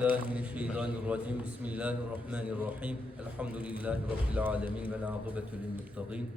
billahi mineşşeytanirracim. Bismillahirrahmanirrahim. Elhamdülillahi rabbil alamin ve la'akibetu lil muttaqin.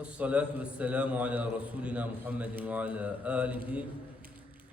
Essalatu vesselamu ala rasulina Muhammedin ve ala alihi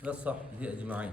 ve sahbihi ecmaîn.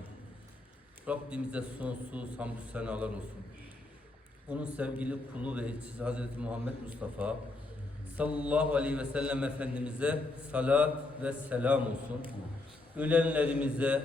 Rabbimize sonsuz hamdü senalar olsun. Onun sevgili kulu ve elçisi Hazreti Muhammed Mustafa sallallahu aleyhi ve sellem efendimize salat ve selam olsun. Ölenlerimize,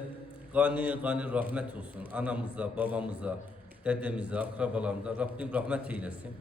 gani gani rahmet olsun. Anamıza, babamıza, dedemize, akrabalarımıza Rabbim rahmet eylesin.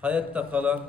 Hayatta kalan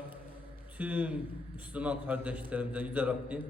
tüm Müslüman kardeşlerimize Yüce Rabbim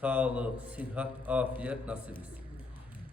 sağlık, sıhhat, afiyet nasip etsin.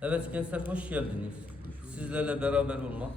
Evet gençler hoş geldiniz. Sizlerle beraber olmak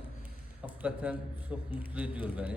hakikaten çok mutlu ediyor beni.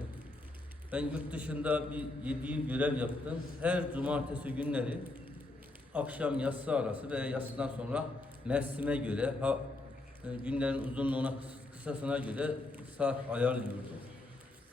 Ben yurt dışında bir 7 yıl görev yaptım. Her cumartesi günleri akşam yatsı arası veya yatsıdan sonra mevsime göre ha, e, günlerin uzunluğuna kıs- kısasına göre saat ayarlıyordum.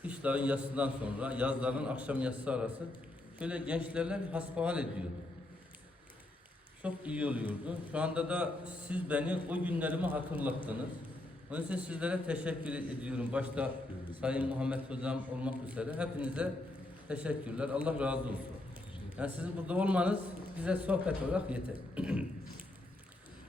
Kışların yatsıdan sonra yazların akşam yatsı arası şöyle gençlerle bir hasbihal ediyordum. Çok iyi oluyordu. Şu anda da siz beni o günlerimi hatırlattınız. Onun için sizlere teşekkür ediyorum. Başta Sayın Muhammed Hocam olmak üzere hepinize teşekkürler. Allah razı olsun. Yani sizin burada olmanız bize sohbet olarak yeter.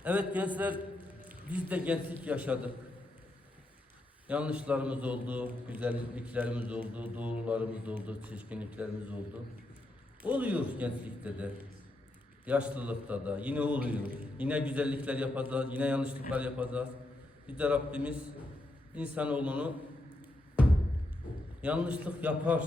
evet gençler biz de gençlik yaşadık. Yanlışlarımız oldu, güzelliklerimiz oldu, doğrularımız oldu, çirkinliklerimiz oldu. Oluyor gençlikte de. Yaşlılıkta da yine oluyor. Yine güzellikler yapacağız, yine yanlışlıklar yapacağız. Bir de Rabbimiz insanoğlunu yanlışlık yapar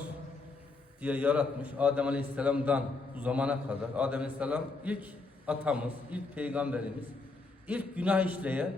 diye yaratmış. Adem Aleyhisselam'dan bu zamana kadar. Adem Aleyhisselam ilk atamız, ilk peygamberimiz, ilk günah işleyen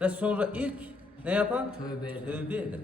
ve sonra ilk ne yapan? Tövbe eden. Tövbe eden.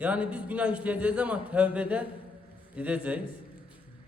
Yani biz günah işleyeceğiz ama tövbeden edeceğiz.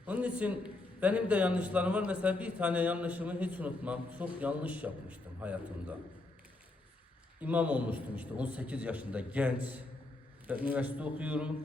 Onun için benim de yanlışlarım var. Mesela bir tane yanlışımı hiç unutmam. Çok yanlış yapmıştım hayatımda. İmam olmuştum işte 18 yaşında genç. Ve üniversite okuyorum.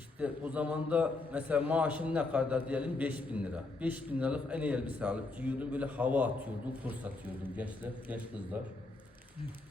İşte o zaman da mesela maaşım ne kadar diyelim 5000 lira. 5000 liralık en iyi elbise alıp giyiyordum. Böyle hava atıyordum, kurs atıyordum gençler, genç kızlar.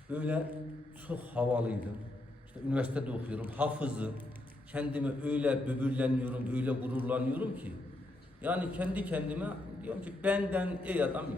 Böyle çok havalıydım. İşte üniversitede okuyorum, hafızım. Kendimi öyle böbürleniyorum, öyle gururlanıyorum ki. Yani kendi kendime diyorum ki benden iyi adam yok.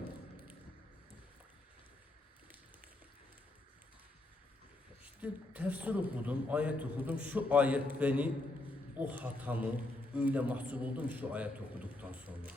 İşte tefsir okudum, ayet okudum. Şu ayet beni, o hatamı öyle mahcup oldum şu ayet okuduktan sonra.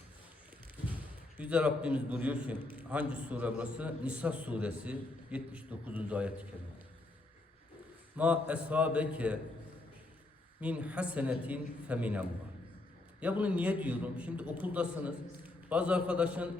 Yüce Rabbimiz buyuruyor ki, hangi sure burası? Nisa suresi 79. ayet-i kerime. Ma esabeke min hasenetin feminallah. Ya bunu niye diyorum? Şimdi okuldasınız. Bazı arkadaşın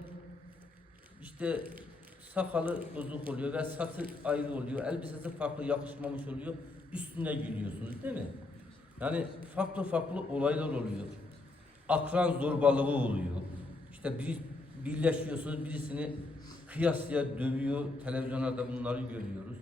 işte sakalı bozuk oluyor ve saçı ayrı oluyor. Elbisesi farklı yakışmamış oluyor. Üstüne gülüyorsunuz değil mi? Yani farklı farklı olaylar oluyor. Akran zorbalığı oluyor. İşte bir, birleşiyorsunuz birisini kıyasıya dövüyor. Televizyonlarda bunları görüyoruz.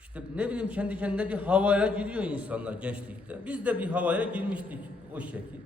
İşte ne bileyim kendi kendine bir havaya giriyor insanlar gençlikte. Biz de bir havaya girmiştik o şekil.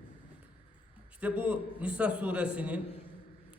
İşte bu Nisa suresinin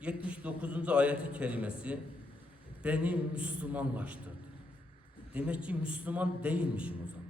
79. ayeti kerimesi beni Müslümanlaştırdı. Demek ki Müslüman değilmişim o zaman.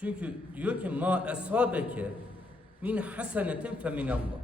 Çünkü diyor ki ma esabeke min hasenetin fe minallah.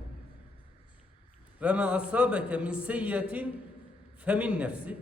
Ve ma asabeke min seyyetin fe min nefsik.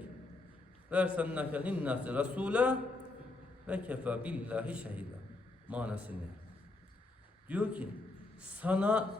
Ve ersennake linnâsi rasûlâ ve kefa billahi şehida. Manası ne? Diyor ki sana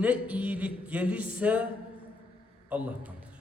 ne iyilik gelirse Allah'tandır.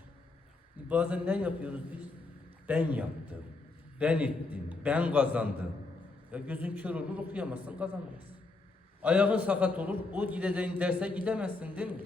Bazen ne yapıyoruz biz? Ben yaptım, ben ettim, ben kazandım. Ya gözün kör olur okuyamazsın kazanamazsın. Ayağın sakat olur o gideceğin derse gidemezsin değil mi?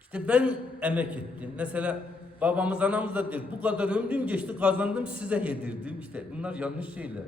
İşte ben emek ettim. Mesela babamız anamız da der bu kadar ömrüm geçti kazandım size yedirdim. İşte bunlar yanlış şeyler.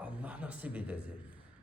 Allah nasip edecek.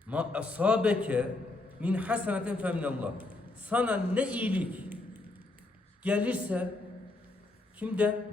Ma asabeke min hasenetin feminallah. Sana ne iyilik gelirse kimde?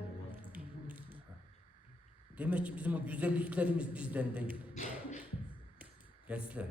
Demek ki bizim o güzelliklerimiz bizden değil. Gençler.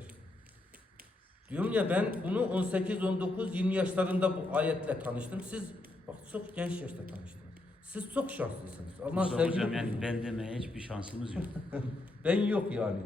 Diyorum ya ben bunu 18, 19, 20 yaşlarında bu ayetle tanıştım. Siz bak çok genç yaşta tanıştınız. Siz çok şanslısınız. Allah sevgili hocam yani ben demeye hiçbir şansımız yok. Ben yok yani.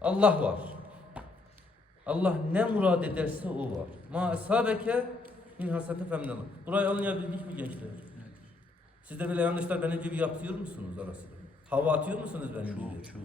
Allah var. Allah ne murad ederse o var. Ma esabeke min hasete femnallah. Burayı anlayabildik mi gençler? Siz de böyle yanlışlar benim gibi yapıyor musunuz arasında? Hava atıyor musunuz benim gibi? Çok çok.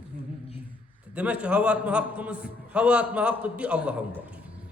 Demek ki hava atma hakkımız, hava atma hakkı bir Allah'ın var.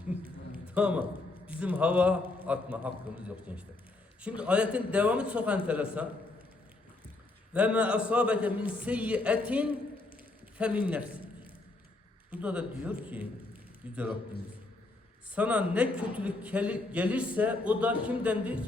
tamam. Bizim hava atma hakkımız yok gençler. Şimdi ayetin devamı çok enteresan. Ve ma asabeke min seyyiyetin femin nefsik. Burada da diyor ki Yüce Rabbimiz sana ne kötülük geli- gelirse o da kimdendir?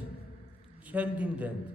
Kendindendir.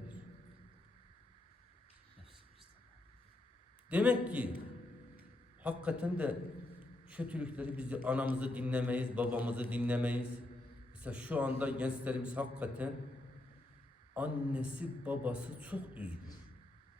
Demek ki hakikaten de kötülükleri bizi anamızı dinlemeyiz, babamızı dinlemeyiz. Mesela şu anda gençlerimiz hakikaten annesi babası çok üzgün.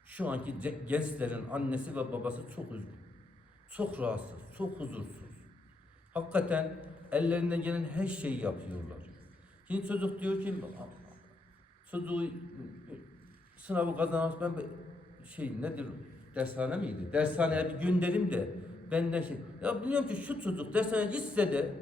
Şu anki gençlerin annesi ve babası çok üzgün. Çok rahatsız, çok huzursuz. Hakikaten ellerinden gelen her şeyi yapıyorlar. Şimdi çocuk diyor ki çocuğu sınavı kazanamaz ben be- şey nedir dershane miydi? Dershaneye bir gönderim de benden şey. Ya biliyorum ki şu çocuk dershaneye gitse de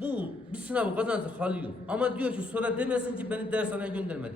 bu bir sınavı kazanacak hali yok. Ama diyor ki sonra demesin ki beni dershaneye göndermedi.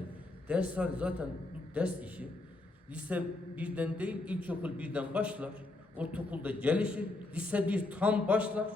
Dershane zaten ders işi. Lise birden değil ilkokul birden başlar. Ortaokulda gelişir. Lise bir tam başlar.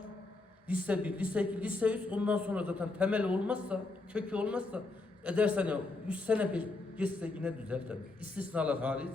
Lise 1, lise 2, lise 3 ondan sonra zaten temeli olmazsa, kökü olmazsa e dershane 3 sene bir geçse yine düzeltir. İstisnalar hariç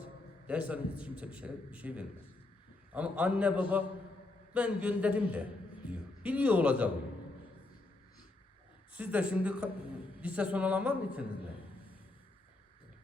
dershane hiç kimse bir şey, bir şey vermez. Ama anne baba ben gönderim de diyor. Biliyor olacak. Siz de şimdi lise son olan var mı içinizde?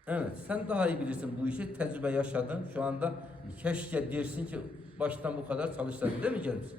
Evet, sen daha iyi bilirsin bu işi, tecrübe yaşadın. Şu anda keşke dersin ki baştan bu kadar çalışsaydın değil mi Cengiz?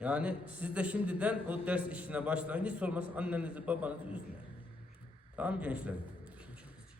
Yani siz de şimdiden o ders işine başlayın. Hiç olmazsa annenizi babanızı üzmeyin. Tamam gençler.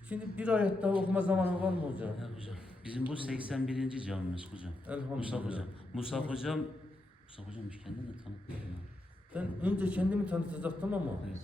Şimdi bir ayet daha okuma zamanı var mı hocam? Ya hocam. Bizim bu 81. camimiz hocam. Elhamdülillah. Musa hocam. Musa hocam Musa hocam hiç kendini tanıtmadın. Ben önce kendimi tanıtacaktım ama Evet.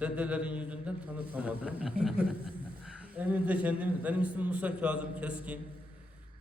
dedelerin yüzünden tanıtamadım. en önce kendimi, benim ismim Musa Kazım Keskin.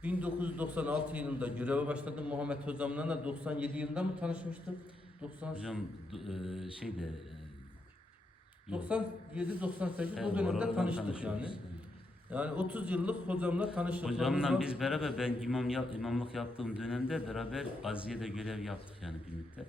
1996 yılında göreve başladım Muhammed Hocam'la da 97 yılında mı tanışmıştık? 90 Hocam e, şey de e, yok. 97 98 Evet, o dönemde tanıştık yani. Yani 30 yıllık hocamla tanıştık. Hocamla biz beraber ben imam ya- imamlık yaptığım dönemde beraber Aziye'de görev yaptık yani bir müddet.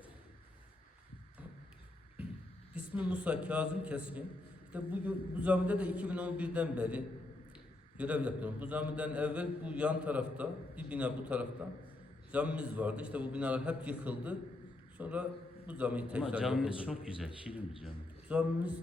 İsmi Musa Kazım Keskin. İşte bu, bu camide de 2011'den beri görev yapıyorum. Bu camiden evvel bu yan tarafta, bir bina bu tarafta camimiz vardı. İşte bu binalar hep yıkıldı. Sonra bu camiyi tekrar Ama camimiz yapıldı. çok güzel, şirin bir cami. Camimiz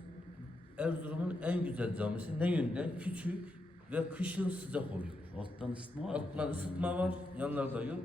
Erzurum'un en güzel camisi. Ne yönden? Küçük ve kışın sıcak oluyor. Alttan ısıtma var. Alttan ısıtma var, yanlarda yok.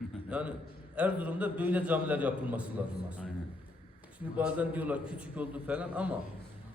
Yani Erzurum'da böyle camiler yapılması lazım aslında. Aynen. Şimdi bazen diyorlar küçük oldu falan ama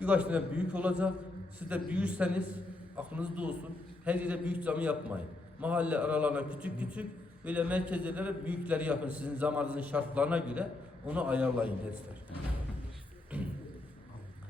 birkaç tane büyük olacak. Siz de büyürseniz aklınızda olsun. Her yere büyük cami yapmayın. Mahalle aralarına küçük küçük böyle merkezlere büyükleri yapın. Sizin zamanınızın şartlarına göre onu ayarlayın gençler.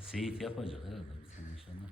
Seyit yapacak herhalde bir tane inşallah.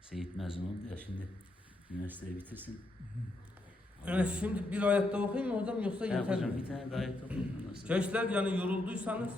Seyit mezun oldu ya şimdi üniversiteyi bitirsin. Evet şimdi bir ayette okuyayım mı hocam yoksa yeter hocam mi? bir tane daha ayet okuyun. Nasıl? Gençler yani yorulduysanız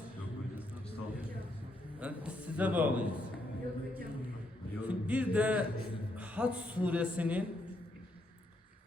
yani biz size bağlıyız. Şimdi bir de Hac suresinin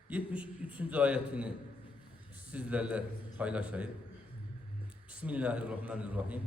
73. ayetini sizlerle paylaşayım. Bismillahirrahmanirrahim.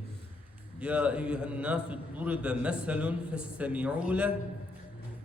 Ya eyyühen nasu duribe meselun festemi'u leh.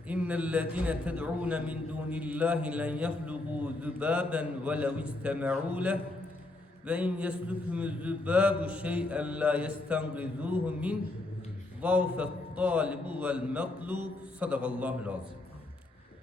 İnnellezine ted'un min dunillahi len yahlubu zubaben ve lev istema'u leh. Ve in yeslukhumuz zubabu şey'en la yestangizuhu min ضعف الطالب والمطلوب sadakallahul azim.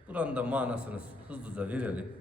Buranın da manasını hızlıca verelim.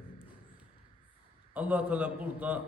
Allah Teala burada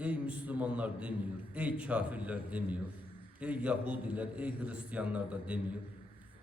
ey Müslümanlar demiyor, ey kafirler demiyor, ey Yahudiler, ey Hristiyanlar da demiyor.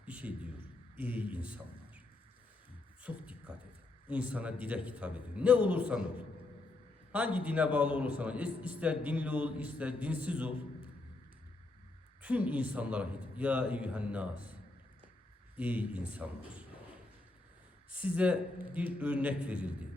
Bir şey diyor. Ey insanlar. Çok dikkat edin. İnsana direkt hitap ediyor. Ne olursan ol. Hangi dine bağlı olursan ol. ister dinli ol, ister dinsiz ol tüm insanlara hitap. Ya eyyühen nas. Ey insanlar. size bir örnek verildi.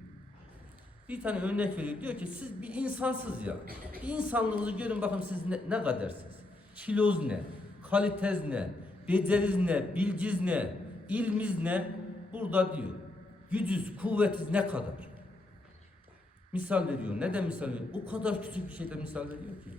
Bir tane örnek veriyor. Diyor ki siz bir insansız ya. Bir insanlığınızı görün bakın siz ne, ne kadersiniz. Kiloz ne? Kalitez ne? Beceriz ne? Bilgiz ne? İlmiz ne? Burada diyor. Gücüz, kuvvetiz ne kadar? Misal veriyor. Neden misal veriyor? O kadar küçük bir şeyden misal veriyor ki.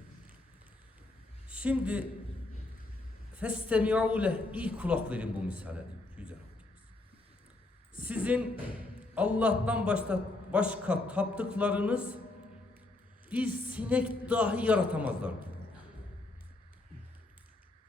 Şimdi leh iyi kulak verin bu misale diyor. Güzel. Sizin Allah'tan başta başka taptıklarınız bir sinek dahi yaratamazlar.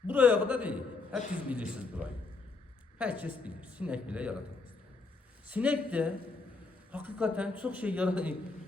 Buraya kadar değil. Herkes bilirsiniz burayı. Herkes bilir. Sinek bile yaratamaz. Sinek de hakikaten çok şey yarat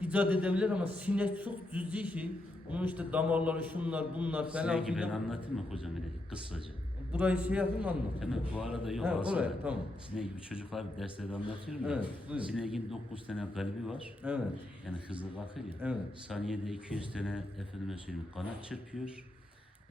icat edebilir ama sinek çok cüzi şey. Onun işte damarları şunlar bunlar falan Sinek gibi ben anlatayım mı hocam öyle kısaca? Burayı şey yapayım anlatayım? Hemen bu arada yok Ha, aslında. oraya tamam. Sinek gibi çocuklar derslerde anlatıyorum ya. Evet, buyurun. Sineğin 9 tane kalbi var. Evet, Yani hızlı kalkır ya. evet. Saniyede 200 tane efendime söyleyeyim kanat çırpıyor.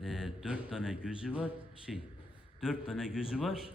Ee, 4 tane gözü var. Şey 4 tane gözü var.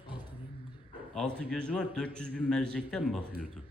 6 gözü var. 400 bin mercekten mi bakıyordu?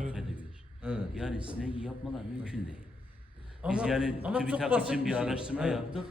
Evet. Göz. Evet. Yani sineği yapmalar mümkün değil. Ama, Biz yani ama TÜBİTAK için bir araştırma Evet. yaptık.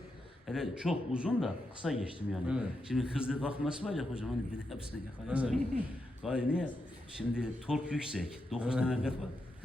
Hele çok uzun da kısa geçtim yani. Evet. Şimdi hızlı bakması var ya hocam hani bir de hepsini yakalasın. Evet. Gayet niye? Şimdi tork yüksek. 9 Evet. tane var.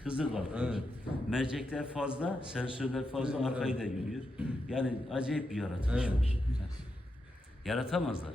Hızlı kalkıyor. Evet. Mercekler fazla, sensörler fazla, Evet. arkayı da görüyor. Yani acayip bir yaratış Evet. var. Yaratamazlar.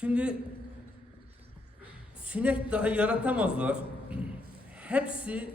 Şimdi sinek dahi yaratamazlar. Hepsi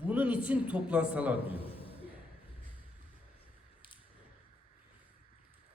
bunun için toplansalar diyor.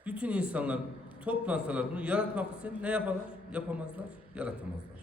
Bütün insanlar toplansalar bunu yaratmak için ne yaparlar? Yapamazlar, yaratamazlar.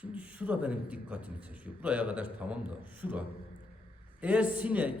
Şimdi şura benim dikkatimi çekiyor. Buraya kadar tamam da şura. Eğer sinek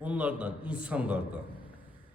onlardan, insanlardan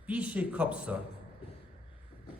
bir şey kapsa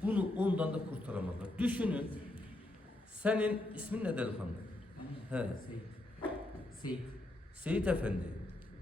bunu ondan da kurtaramazlar. Düşünün. Senin ismin ne delikanlı? He. Seyit. Seyit. Seyit Efendi.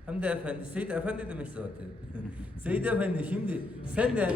Hem de efendi. Seyit Efendi demek zaten. Seyit Efendi şimdi sen de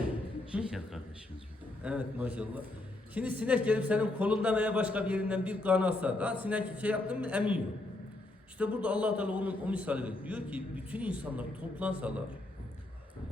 Şeker kardeşimiz. Evet maşallah. Şimdi sinek gelip senin kolundan veya başka bir yerinden bir kan alsa da sinek şey yaptın mı emiyor. İşte burada Allah Teala onun o misali veriyor. Diyor ki bütün insanlar toplansalar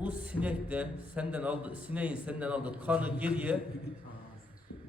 o sinekten senden aldı sineğin senden aldığı kanı geriye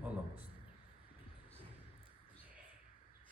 alamaz.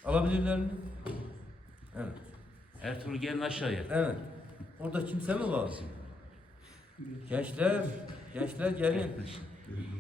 Alabilirler mi? Evet. Ertuğrul gelin aşağıya. Evet. Orada kimse mi var? Gençler, gençler gelin.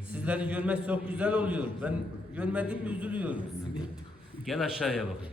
Sizleri görmek çok güzel oluyor. Ben görmedim üzülüyorum. Gel aşağıya bakın.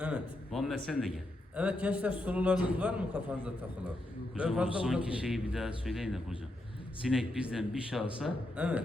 Evet. Muhammed sen de gel. Evet gençler sorularınız var mı kafanızda takılan? Hocam o sonki uzatmayayım. şeyi bir daha söyleyin de hocam. Sinek bizden bir şey alsa Evet.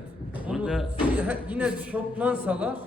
Onu Orada- yine toplansalar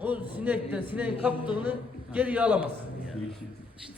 o sinekten sineğin kaptığını geriye alamazsın. İşte.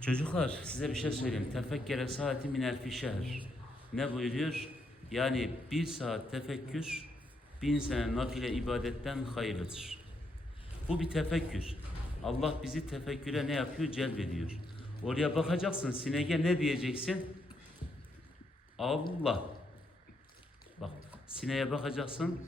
Çocuklar size bir şey söyleyeyim. Tefekkere saati minel fişer. Ne buyuruyor? Yani bir saat tefekkür bin sene nafile ibadetten hayırlıdır. Bu bir tefekkür. Allah bizi tefekküre ne yapıyor? Celbediyor. Oraya bakacaksın sineğe ne diyeceksin? Allah. Bak sineğe bakacaksın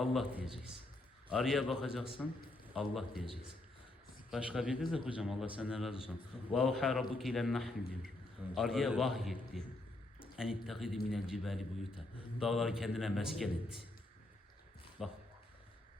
Allah diyeceksin. Arıya bakacaksın Allah diyeceksin. Başka bir de hocam Allah senden razı olsun. Ve avha rabbuke ilen nahl diyor. Arıya vahyetti. En ittakidi minel cibali buyuta. Dağları kendine mesken etti. Bak.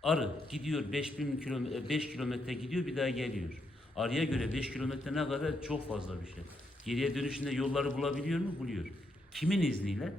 Arı gidiyor 5000 kilometre 5 kilometre gidiyor bir daha geliyor. Arıya göre 5 kilometre ne kadar çok fazla bir şey. Geriye dönüşünde yolları bulabiliyor mu? Buluyor. Kimin izniyle?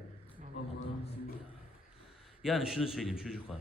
Yani şunu söyleyeyim çocuklar.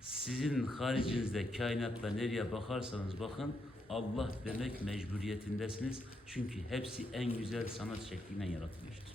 Sizin haricinizde kainatta nereye bakarsanız bakın Allah demek mecburiyetindesiniz. Çünkü hepsi en güzel sanat şekliyle yaratılmıştır.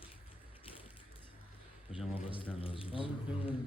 Hocam Allah sizden razı olsun.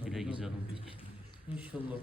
Bile güzel olduk. İnşallah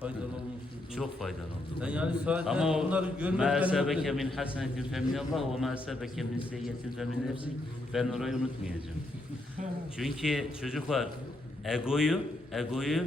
faydalı olmuştur. Çok faydalı oldu. Ben yani sadece Ama bunları görmek ma beni mutlu esabeke ediyor. min hasenetin feminallah ve ma esabeke min seyyetin femin nefsik. Ben orayı unutmayacağım. Çünkü çocuklar egoyu, egoyu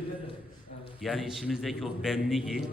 yani içimizdeki o benliği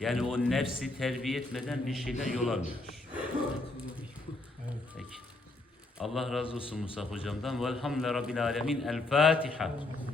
yani o nefsi terbiye etmeden bir şeyler yol almıyor. Peki. Allah razı olsun Musa hocamdan. Velhamdülillahi Rabbil Alemin. El Fatiha.